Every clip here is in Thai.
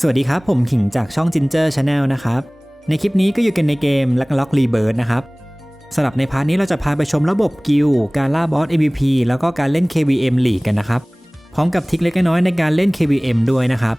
สวัสดีครับ ผมขิงจากช่อง Ginger Channel นะครับ ในคลิปนี้ก็อยู่กันในเกม l ักล็อกรีเบิร์นะครับสำหรับในพาร์ทนี้เราจะพาไปชมระบบกิลการล่าบอส MVP แล้วก็การเล่น KVM League กันนะครับ พร้อมกับทิคเล็กน้อยในการเล่น KVM ด้วยนะครับ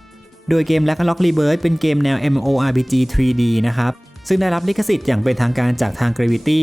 โดยเกม l ักล็อกรีเบิร์เป็นเกมแนว MORPG 3D นะครับ ซึ่งได้รับลิขสิทธิ์อย่างเป็นทางการจากทาง Gravity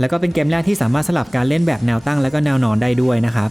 แล้วก็เป็นเกมแรกที่สามารถสลับการเล่นแบบแนวตั้งและก็แนวนอนได้ด้วยนะครับ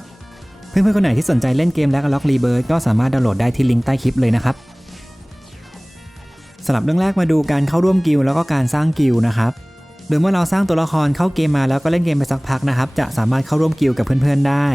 เพื่อนๆคนไหนที่สนใจเล่นเกม l ักล็อกรีเบิร์ก็สามารถดาวน์โหลดได้ที่ลิงก์ใต้คลิปเลยนะครับ สำหรับเรื่องแรกมาดูการเข้าร่วมกิลแล้วก็การสร้างกิลนะครับโดยเมื่อเราสร้างตัวละครเข้าเกมมาแล้วก็เล่นเกมไปสักพักนะครับ จะสามารถเข้าร่วมกิลกับเพื่อนๆได้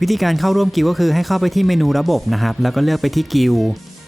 วิธีการเข้าร่วมกิลก็คือให้เข้าไปที่เมนูระบบนะครับ แล้วก็เลือกไปที่กิล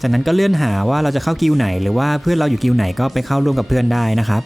จากนั้นก็เลื่อนหาว่าเราจะเข้ากิลไหน หรือว่าเพื่อนเราอยู่กิลไหนก็ไปเข้าร่วมกับเพื่อนได้นะครับ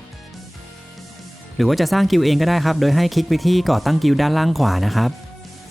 หรือว่าจะสร้างกิลเองก็ได้ครับ โดยให้คลิกไปที่ก่อตั้งกิลด้านล่างขวานะครับ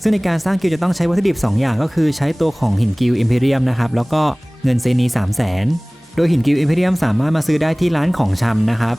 ซึ่งในการสร้างกิลจะต้องใช้วัตถุดิบ 2 อย่างก็คือใช้ตัวของหินกิลอิมพีเรียมนะครับ แล้วก็เงินเซนี3 0 0 0 0 โดยหินกิลด์อิมพีเรียมสามารถมาซื้อได้ที่ร้านของชำนะครับ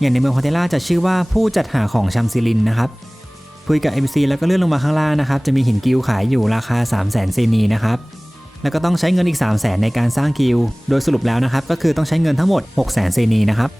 อย่างในเมืองคอนเทล่าจะชื่อว่าผู้จัดหาของชำซิลินนะครับคุยกับ MC แล้วก็เลื่อนลงมาข้างล่างนะครับ จะมีหินกิลด์ขายอยู่ราคา 3 0 0 0 0 0เซนีนะครับ แล้วก็ต้องใช้เงินอีก 3 0 0 0 0 0 ในการสร้างกิลด์โดยสรุปแล้วนะครับ ก็คือต้องใช้เงินทั้งหมด 6 0 0 0 0 0เซนีนะครับ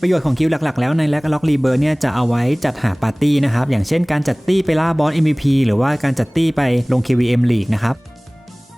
ประโยชน์ของกิลด์หลักๆ แล้วในแล็กล็อกรีเบิร์เนี่ยจะเอาไว้จัดหาปาร์ตี้นะครับ อย่างเช่นการจัดตี้ไปล่าบอส MVP หรือว่าการจัดตี้ไปลง KVM League นะครับ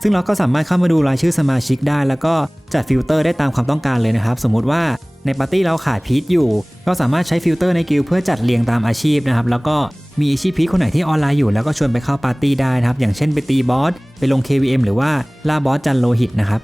ซึ่งเราก็สามารถเข้ามาดูรายชื่อสมาชิกได้ แล้วก็จัดฟิลเตอร์ได้ตามความต้องการเลยนะครับ สมมุติว่าในปาร์ตี้เราขาดพีทอยู่ ก็สามารถใช้ฟิลเตอร์ในกิลด์เพื่อจัดเรียงตามอาชีพนะครับ แล้วก็มีอาชีพพีทคนไหนที่ออนไลน์อยู่ แล้วก็ชวนไปเข้าปาร์ตี้ได้นะครับ อย่างเช่นไปตีบอส ไปลง KVM หรือว่าล่าบอสจันโลหิตนะครับ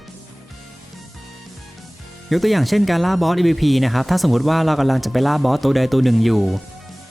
ยกตัวอย่างเช่นการล่าบอส MVP นะครับ ถ้าสมมติว่าเรากำลังจะไปล่าบอสตัวใดตัวหนึ่งอยู่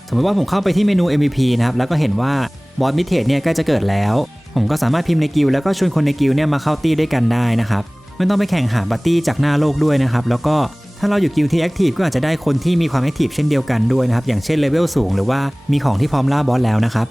สมมติว่าผมเข้าไปที่เมนู MVP นะครับ แล้วก็เห็นว่าบอสมิเทสเนี่ยใกล้จะเกิดแล้ว ผมก็สามารถพิมพ์ในกิลแล้วก็ชวนคนในกิลเนี่ยมาเข้าตี้ด้วยกันได้นะครับไม่ต้องไปแข่งหาบัตตี้จากหน้าโลกด้วยนะครับแล้วก็ถ้าเราอยู่กิลที่แอคทีฟก็อาจจะได้คนที่มีความแอคทีฟเช่นเดียวกันด้วยนะครับอย่างเช่นเลเวลสูงหรือว่ามีของที่พร้อมล่าบอสแล้วนะครับ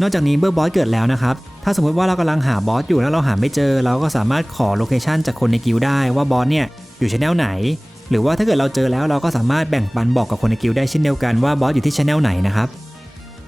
นอกจากนี้เมื่อบอสเกิดแล้วนะครับ ถ้าสมมติว่าเรากำลังหาบอสอยู่แล้วเราหาไม่เจอ เราก็สามารถขอโลเคชันจากคนในกิลได้ว่าบอสเนี่ยอยู่ชแนลไหน หรือว่าถ้าเกิดเราเจอแล้วเราก็สามารถแบ่งปันบอกกับคนในกิลได้เช่นเดียวกันว่าบอสอยู่ที่ชแนลไหนนะครับ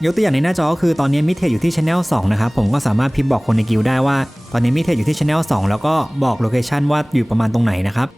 ยกตัวอย่างในหน้าจอก็คือตอนนี้มิเทสอยู่ที่ชแนล2นะครับผมก็สามารถพิมพ์บอกคนในกิลได้ว่า ตอนนี้มิเทสอยู่ที่ชแนล2แล้วก็บอกโลเคชันว่าอยู่ประมาณตรงไหนนะครับ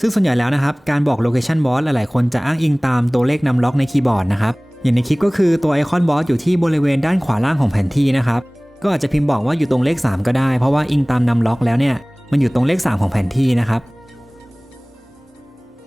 ซึ่งส่วนใหญ่แล้วนะครับการบอกโลเคชันบอสหลายๆ คนจะอ้างอิงตามตัวเลขนำล็อกในคีย์บอร์ดนะครับอย่างในคลิปก็คือตัวไอคอนบอสอยู่ที่บริเวณด้านขวาล่างของแผนที่นะครับก็อาจจะพิมพ์บอกว่าอยู่ตรงเลข 3 ก็ได้ เพราะว่าอิงตามนำล็อกแล้วเนี่ยมันอยู่ตรงเลข 3 ของแผนที่นะครับ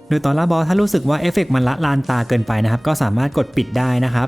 โดยตอนล่าบอสถ้ารู้สึกว่าเอฟเฟกมันละลานตาเกินไปนะครับ ก็สามารถกดปิดได้นะครับ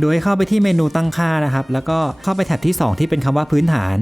โดยเข้าไปที่เมนูตั้งค่านะครับ แล้วก็เข้าไปแท็บที่ 2 ที่เป็นคำว่าพื้นฐาน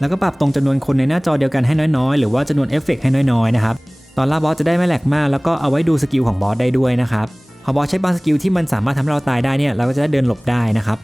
แล้วก็ปรับตรงจำนวนคนในหน้าจอเดียวกันให้น้อยๆ หรือว่าจำนวนเอฟเฟกให้น้อยๆนะครับ ตอนล่าบอสจะได้ไม่แหลกมาก แล้วก็เอาไว้ดูสกิลของบอสได้ด้วยนะครับ พอบอสใช้บางสกิลที่มันสามารถทำให้เราตายได้เนี่ย เราก็จะได้เดินหลบได้นะครับ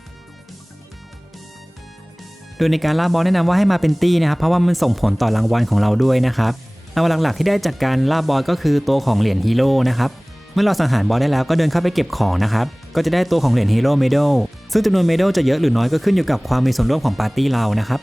โดยในการล่าบอสแนะนำว่าให้มาเป็นตี้นะครับ เพราะว่ามันส่งผลต่อรางวัลของเราด้วยนะครับ รางวัลหลักๆที่ได้จากการล่าบอสก็คือตัวของเหรียญฮีโร่นะครับเมื่อเราสังหารบอสได้แล้วก็เดินเข้าไปเก็บของนะครับก็จะได้ตัวของเหรียญฮีโร่เมดัลซึ่งจำนวนเมดัลจะเยอะหรือน้อยก็ขึ้นอยู่กับความมีส่วนร่วมของปาร์ตี้เรานะครับ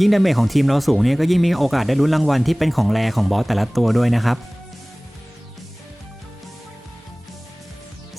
ยิ่งดาเมจของทีมเราสูงเนี่ยก็ยิ่งมีโอกาสได้ลุ้นรางวัลที่เป็นของแรของบอสแต่ละตัวด้วยนะครับ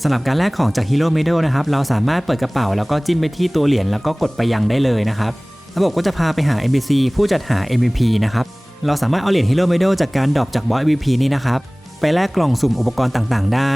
สำหรับการแลกของจากฮีโร่เมดัลนะครับเราสามารถเปิดกระเป๋าแล้วก็จิ้มไปที่ตัวเหรียญแล้วก็กดไปยังได้เลยนะครับระบบก็จะพาไปหา NPC ผู้จัดหา MVP นะครับ เราสามารถเอาเหรียญฮีโร่เมดัลจากการดรอปจากบอส MVP นี่นะครับ ไปแลกกล่องสุ่มอุปกรณ์ต่างๆ ได้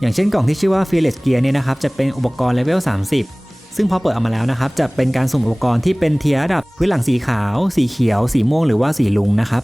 อย่างเช่นกล่องที่ชื่อว่า Fearless Gear เนี่ยนะครับ จะเป็นอุปกรณ์เลเวล 30 ซึ่งพอเปิดออกมาแล้วนะครับ จะเป็นการสุ่มอุปกรณ์ที่เป็นเทียร์ดับพื้นหลังสีขาว สีเขียว สีม่วง หรือว่าสีลุงนะครับ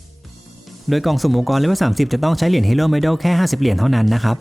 โดยกล่องสุ่มอุปกรณ์เลเวล 30 จะต้องใช้เหรียญฮีโร่เมดัลแค่ 50 เหรียญเท่านั้นนะครับ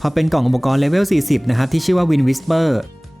พอเป็นกล่องอุปกรณ์เลเวล 40 นะครับที่ชื่อว่า Win Whisper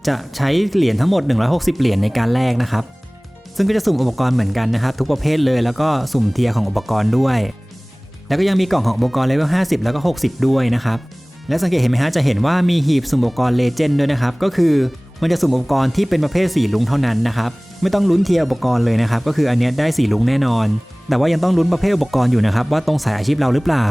จะใช้เหรียญทั้งหมด 160 เหรียญในการแลกนะครับ ซึ่งก็จะสุ่มอุปกรณ์เหมือนกันนะครับทุกประเภทเลยแล้วก็สุ่มเทียร์ของอุปกรณ์ด้วย แล้วก็ยังมีกล่องของอุปกรณ์เลเวล50 แล้วก็ 60 ด้วยนะครับและสังเกตเห็นไหมฮะจะเห็นว่ามีหีบสุ่มอุปกรณ์เลเจนด์ด้วยนะครับก็คือมันจะสุ่มอุปกรณ์ที่เป็นประเภทสีลุงเท่านั้นนะครับไม่ต้องลุ้นเทียร์อุปกรณ์เลยนะครับก็คืออันเนี้ยได้สีลุงแน่นอน แต่ว่ายังต้องลุ้นประเภทอุปกรณ์อยู่นะครับว่าตรงสายอาชีพเราหรือเปล่า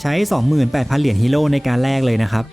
ใช้ 28,000 เหรียญฮีโร่ในการแลกเลยนะครับ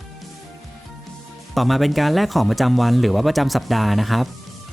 ต่อมาเป็นการแลกของประจำวันหรือว่าประจำสัปดาห์นะครับ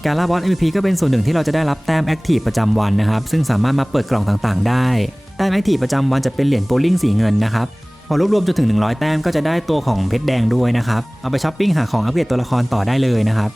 การล่าบอส MVP ก็เป็นส่วนหนึ่งที่เราจะได้รับแต้มแอคทีฟประจำวันนะครับ ซึ่งสามารถมาเปิดกล่องต่างๆ ได้ แต้มแอคทีฟประจำวันจะเป็นเหรียญโบลิ่งสีเงินนะครับ พอรวบรวมจนถึง 100 แต้มก็จะได้ตัวของเพชรแดงด้วยนะครับ เอาไปช้อปปิ้งหาของอัปเกรดตัวละครต่อได้เลยนะครับ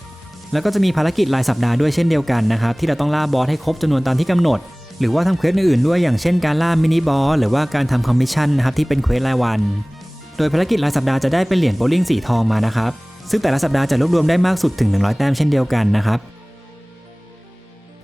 แล้วก็จะมีภารกิจรายสัปดาห์ด้วยเช่นเดียวกันนะครับ ที่เราต้องล่าบอสให้ครบจำนวนตามที่กำหนด หรือว่าทำเควสอื่นๆด้วยอย่างเช่นการล่ามินิบอสหรือว่าการทำคอมมิชชั่นนะครับที่เป็นเควสรายวัน โดยภารกิจรายสัปดาห์จะได้เป็นเหรียญโบลิ่งสีทองมานะครับซึ่งแต่ละสัปดาห์จะรวบรวมได้มากสุดถึง 100 แต้มเช่นเดียวกันนะครับ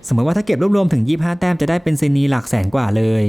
สมมติว่าถ้าเก็บรวบรวมถึง 25 แต้มจะได้เป็นซีนีหลักแสนกว่าเลย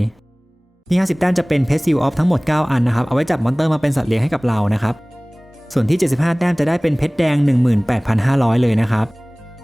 ที่ 50 แต้มจะเป็นเพชรซิลออฟทั้งหมด 9 อันนะครับ เอาไว้จับมอนเตอร์มาเป็นสัตว์เลี้ยงให้กับเรานะครับ ส่วนที่ 75 แต้มจะได้เป็นเพชรแดง 18,500 เลยนะครับ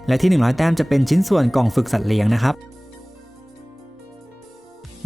และที่ 100 แต้มจะเป็นชิ้นส่วนกล่องฝึกสัตว์เลี้ยงนะครับ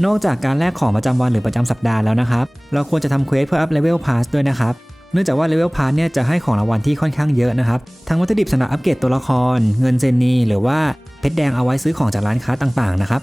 นอกจากการแลกของประจำวันหรือประจำสัปดาห์แล้วนะครับ เราควรจะทำเควสเพื่ออัพเลเวลพาสด้วยนะครับ เนื่องจากว่าเลเวลพาสเนี่ยจะให้ของรางวัลที่ค่อนข้างเยอะนะครับ ทั้งวัตถุดิบสำหรับอัปเกรดตัวละคร เงินเซนนีหรือว่าเพชรแดงเอาไว้ซื้อของจากร้านค้าต่างๆนะครับ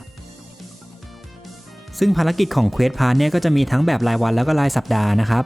ซึ่งภารกิจของเควสพาสเนี่ยก็จะมีทั้งแบบรายวันแล้วก็รายสัปดาห์นะครับ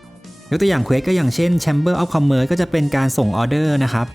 ยกตัวอย่างเควสก็อย่างเช่น Chamber of Commerce ก็จะเป็นการส่งออเดอร์นะครับ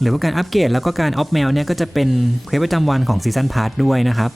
หรือว่าการอัปเกรดแล้วก็การออฟเมลเนี่ยก็จะเป็นเควสประจำวันของซีซันพาสด้วยนะครับ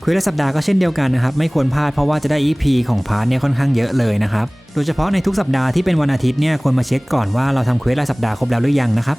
เควสรายสัปดาห์ก็เช่นเดียวกันนะครับ ไม่ควรพลาดเพราะว่าจะได้ EP ของพาร์ทเนี่ยค่อนข้างเยอะเลยนะครับ ดยเฉพาะในทุกสัปดาห์ที่เป็นวันอาทิตย์เนี่ยควรมาเช็คก่อนว่าเราทำเควสรายสัปดาห์ครบแล้วหรือยังนะครับ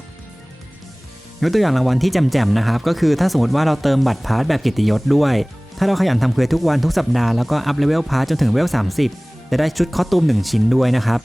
ยกตัวอย่างรางวัลที่จำแจมนะครับ ก็คือถ้าสมมติว่าเราเติมบัตรพาร์ทแบบกิติยศด้วย ถ้าเราขยันทำเควสทุกวันทุกสัปดาห์แล้วก็อัพเลเวลพาร์ทจนถึงเวล30 จะได้ชุดคอสตูม 1 ชิ้นด้วยนะครับ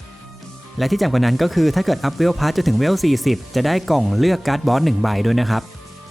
และที่จ่มกว่านั้นก็คือถ้าเกิดอัพเวลพาร์ทจนถึงเวล40 จะได้กล่องเลือกการ์ดบอส1ใบด้วยนะครับ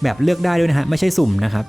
แบบเลือกได้ด้วยนะฮะไม่ใช่สุ่มนะครับ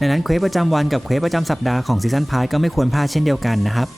ดังนั้นเควสประจำวันกับเควสประจำสัปดาห์ของซีซันพาร์ทก็ไม่ควรพลาดเช่นเดียวกันนะครับ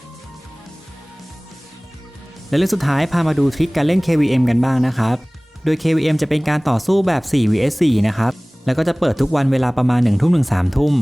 และเรื่องสุดท้ายพามาดูทริคการเล่น KVM กันบ้างนะครับ โดย KVM จะเป็นการต่อสู้แบบ 4 vs 4 นะครับ แล้วก็จะเปิดทุกวันเวลาประมาณ 1 ทุ่มถึง3ทุ่ม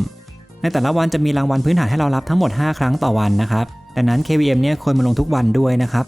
ในแต่ละวันจะมีรางวัลพื้นฐานให้เรารับทั้งหมด 5 ครั้งต่อวันนะครับ ดังนั้น KVM เนี่ยควรมาลงทุกวันด้วยนะครับ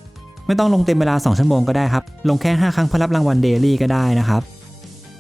ไม่ต้องลงเต็มเวลา 2 ชั่วโมงก็ได้ครับ ลงแค่ 5 ครั้งเพื่อรับรางวัลเดลี่ก็ได้นะครับ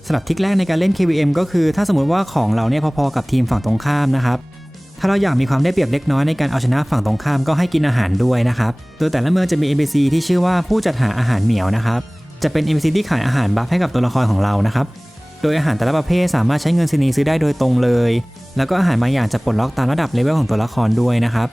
สำหรับทริคแรกในการเล่น KVM ก็คือ ถ้าสมมติว่าของเราเนี่ยพอๆกับทีมฝั่งตรงข้ามนะครับ ถ้าเราอยากมีความได้เปรียบเล็กน้อยในการเอาชนะฝั่งตรงข้ามก็ให้กินอาหารด้วยนะครับ โดยแต่ละเมืองจะมี NPC ที่ชื่อว่าผู้จัดหาอาหารเหมียวนะครับ จะเป็น NPC ที่ขายอาหารบัฟให้กับตัวละครของเรานะครับ โดยอาหารแต่ละประเภทสามารถใช้เงินซีนีซื้อได้โดยตรงเลย แล้วก็อาหารบางอย่างจะปลดล็อกตามระดับเลเวลของตัวละครด้วยนะครับ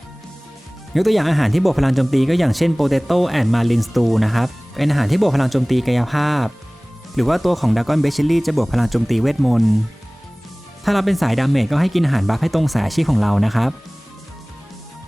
ยกตัวอย่างอาหารที่บวกพลังโจมตีก็อย่างเช่น Potato and Marlin Stew นะครับ เป็นอาหารที่บวกพลังโจมตีกายภาพ หรือว่าตัวของ Dragon b e c h e l y จะบวกพลังโจมตีเวทมนต์ ถ้าเราเป็นสายดาเมจก็ให้กินอาหารบัฟให้ตรงสายอาชีพของเรานะครับ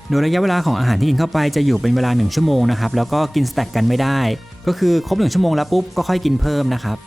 โดยระยะเวลาของอาหารที่กินเข้าไปจะอยู่เป็นเวลา 1 ชั่วโมงนะครับแล้วก็กินสแต็กกันไม่ได้ ก็คือครบ 1 ชั่วโมงแล้วปุ๊บก็ค่อยกินเพิ่มนะครับ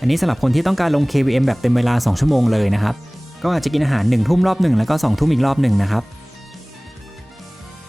อันนี้สำหรับคนที่ต้องการลง KVM แบบเต็มเวลา 2 ชั่วโมงเลยนะครับก็อาจจะกินอาหาร1ทุ่มรอบหนึ่งแล้วก็2ทุ่มอีกรอบหนึ่งนะครับ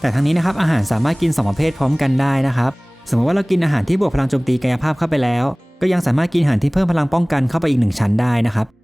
แต่ทั้งนี้นะครับอาหารสามารถกิน 2 ประเภทพร้อมกันได้นะครับสมมติว่าเรากินอาหารที่บวกพลังโจมตีกายภาพเข้าไปแล้ว ก็ยังสามารถกินอาหารที่เพิ่มพลังป้องกันเข้าไปอีก 1 ชั้นได้นะครับ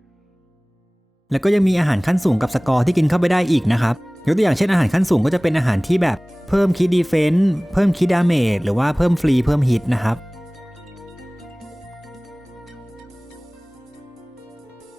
แล้วก็ยังมีอาหารขั้นสูงกับสกอร์ที่กินเข้าไปได้อีกนะครับยกตัวอย่างเช่นอาหารขั้นสูงก็จะเป็นอาหารที่แบบเพิ่มคิดดีเฟนส์เพิ่มคิดดาเมจหรือว่าเพิ่มฟรีเพิ่มฮิตนะครับ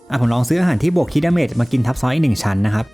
อะผมลองซื้ออาหารที่บวกคิดดาเมจมากินทับซ้อนอีกหนึ่งชั้นนะครับ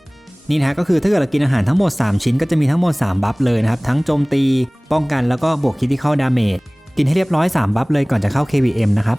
นี่นะฮะก็คือถ้าเกิดเรากินอาหารทั้งหมด 3 ชิ้นก็จะมีทั้งหมด 3 บัฟเลยนะครับ ทั้งโจมตี ป้องกันแล้วก็บวกคิดที่เข้าดาเมจกินให้เรียบร้อย 3 บัฟเลยก่อนจะเข้า KVM นะครับ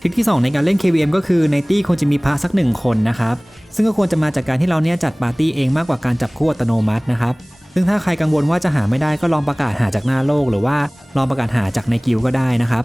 ทริคที่ 2 ในการเล่น KVM ก็คือในตี้ควรจะมีพระสักหนึ่งคนนะครับ ซึ่งก็ควรจะมาจากการที่เราเนี่ยจัดปาร์ตี้เองมากกว่าการจับคู่อัตโนมัตินะครับ ซึ่งถ้าใครกังวลว่าจะหาไม่ได้ก็ลองประกาศหาจากหน้าโลก หรือว่าลองประกาศหาจากในกิลก็ได้นะครับ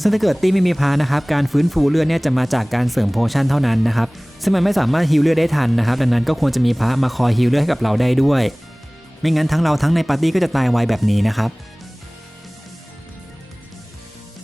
ซึ่งถ้าเกิดตี้ไม่มีพานะครับ การฟื้นฟูเลือดเนี่ยจะมาจากการเสริมโพชั่นเท่านั้นนะครับ ซึ่งมันไม่สามารถฮิลเลือดได้ทันนะครับ ดังนั้นก็ควรจะมีพระมาคอยฮิลเลือดให้กับเราได้ด้วย ไม่งั้นทั้งเราทั้งในปาร์ตี้ก็จะตายไวแบบนี้นะครับ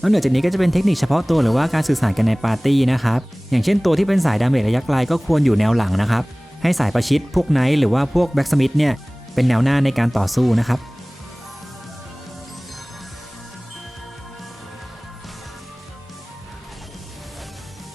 นอกเหนือจากนี้ก็จะเป็นเทคนิคเฉพาะตัวหรือว่าการสื่อสารกันในปาร์ตี้นะครับ อย่างเช่นตัวที่เป็นสายดาเมจระยะไกลก็ควรอยู่แนวหลังนะครับ ให้สายประชิดพวกไนท์หรือว่าพวกแบ็กสมิธเนี่ยเป็นแนวหน้าในการต่อสู้นะครับ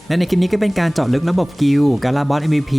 และในคลิปนี้ก็เป็นการเจาะลึกระบบกิลการลาบอส MVP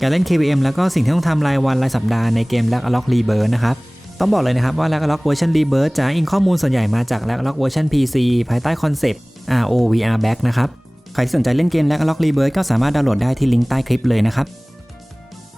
การเล่น KVM แล้วก็สิ่งที่ต้องทำรายวันรายสัปดาห์ในเกม l a g a l o c Rebirth นะครับ ต้องบอกเลยนะครับว่า Ragnarok เวอร์ชัน Rebirth จะอิงข้อมูลส่วนใหญ่มาจาก Ragnarok เวอร์ชัน PC ภายใต้คอนเซปต์ ROVR Back นะครับ ใครที่สนใจเล่นเกม Ragnarok Rebirth ก็สามารถดาวน์โหลดได้ที่ลิงก์ใต้คลิปเลยนะครับ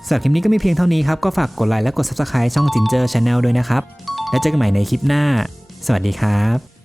สำหรับคลิปนี้ก็มีเพียงเท่านี้ครับ ก็ฝากกดไลค์และกด Subscribe ช่อง Ginger Channel ด้วยนะครับ แล้วเจอกันใหม่ในคลิปหน้า สวัสดีครับ